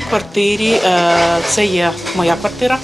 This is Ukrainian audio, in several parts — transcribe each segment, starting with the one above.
квартирі, е, це є моя квартира.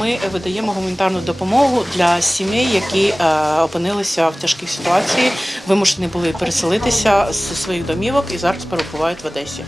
Ми видаємо гуманітарну допомогу для сімей, які е, опинилися в тяжкій ситуації, вимушені були переселитися з своїх домівок і зараз перебувають в Одесі.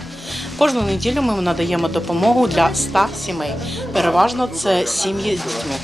Кожну неділю ми надаємо допомогу для 100 сімей. Переважно це сім'ї з дітьми,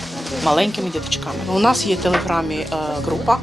маленькими діточками. У нас є телеграмі е, група.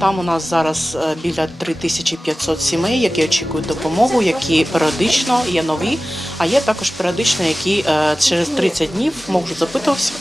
Там у нас зараз е, біля 3500 сімей, які очікують допомогу, які періодично є нові, а є також періодично, які е, через 30 днів можуть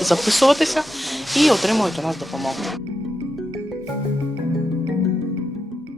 записуватися і отримують у нас допомогу.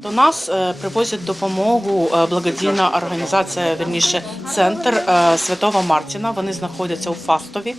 До нас е, привозять допомогу е, благодійна організація, верніше центр е, Святого Мартіна. Вони знаходяться у Фастові.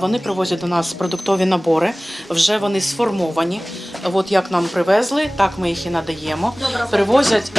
Вони привозять до нас продуктові набори. Вже вони сформовані. От як нам привезли, так ми їх і надаємо. Привозять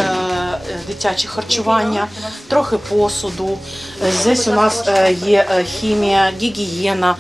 е, харчування, трохи посуду. Здесь у нас є хімія, гігієна.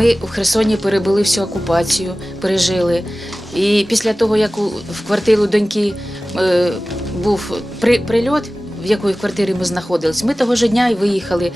Ми в Херсоні перебули всю окупацію, пережили. І після того, як в квартиру доньки е, був при, прильот, в якої квартирі ми знаходились, ми того ж дня і виїхали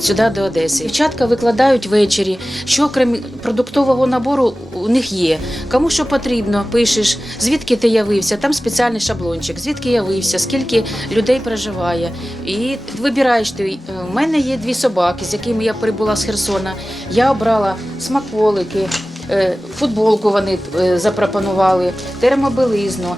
сюди до Одеси. Дівчатка викладають ввечері, що крім продуктового набору у них є. Кому що потрібно, пишеш, звідки ти явився, там спеціальний шаблончик, звідки явився, скільки людей проживає. І вибираєш ти. У мене є дві собаки, з якими я прибула з Херсона. Я обрала смаколики. Е, Футболку вони е, запропонували, термобилизну.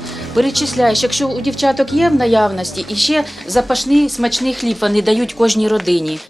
Перечисляєш, якщо у дівчаток є в наявності, і ще запашний смачний хліб вони дають кожній родині.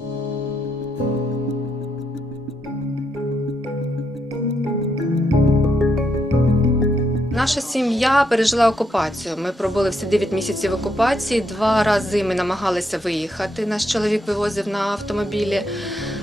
Наша сім'я пережила окупацію. Ми пробули всі 9 місяців окупації. Два рази ми намагалися виїхати. Наш чоловік вивозив на автомобілі.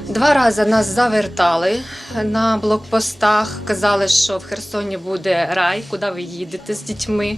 Два рази нас завертали на блокпостах. Казали, що в Херсоні буде рай, куди ви їдете з дітьми.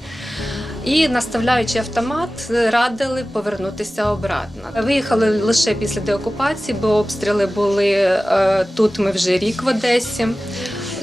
І наставляючи автомат, радили повернутися обратно. Виїхали лише після деокупації, бо обстріли були е, тут. Ми вже рік в Одесі.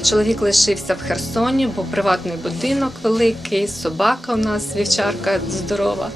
Чоловік лишився в Херсоні, бо приватний будинок великий, собака у нас вівчарка здорова.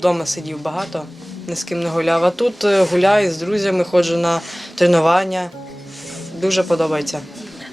Вдома сидів багато, ні з ким не гуляв. А тут е, гуляю з друзями, ходжу на тренування. Дуже подобається.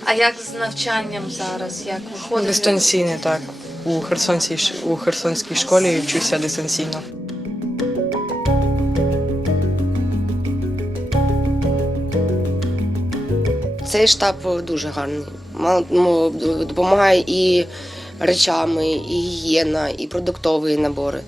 А як з навчанням зараз? Як виходить? Дистанційне так. У Херсонській, у Херсонській школі вчуся дистанційно. Цей штаб дуже гарний. Мало- ну, Допомагає і речами, і гігієна, і продуктові набори.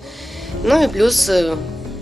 Ну і плюс е,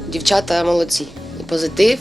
дівчата молодці. І позитив,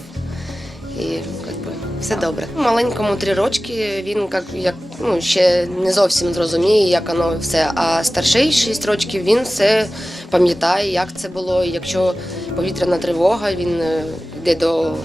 і як би, все добре. Маленькому три рочки він як, як ну, ще не зовсім зрозуміє, як воно все. А старший шість років він все пам'ятає, як це було. І якщо повітряна тривога, він е, йде до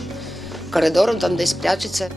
коридору, там десь прячеться.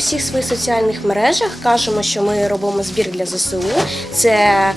Усіх своїх соціальних мережах кажемо, що ми робимо збір для ЗСУ. Це е,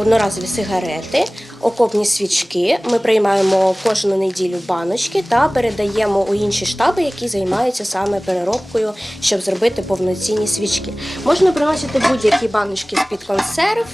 одноразові сигарети, окопні свічки. Ми приймаємо кожну неділю баночки та передаємо у інші штаби, які займаються саме переробкою, щоб зробити повноцінні свічки. Можна приносити будь-які баночки з-під консерв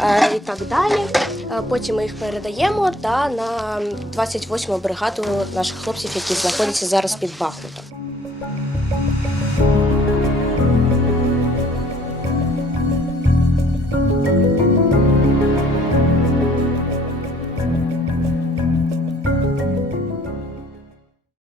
е, і так далі. Е, Потім ми їх передаємо та на 28-му бригаду наших хлопців, які знаходяться зараз під Бахмутом.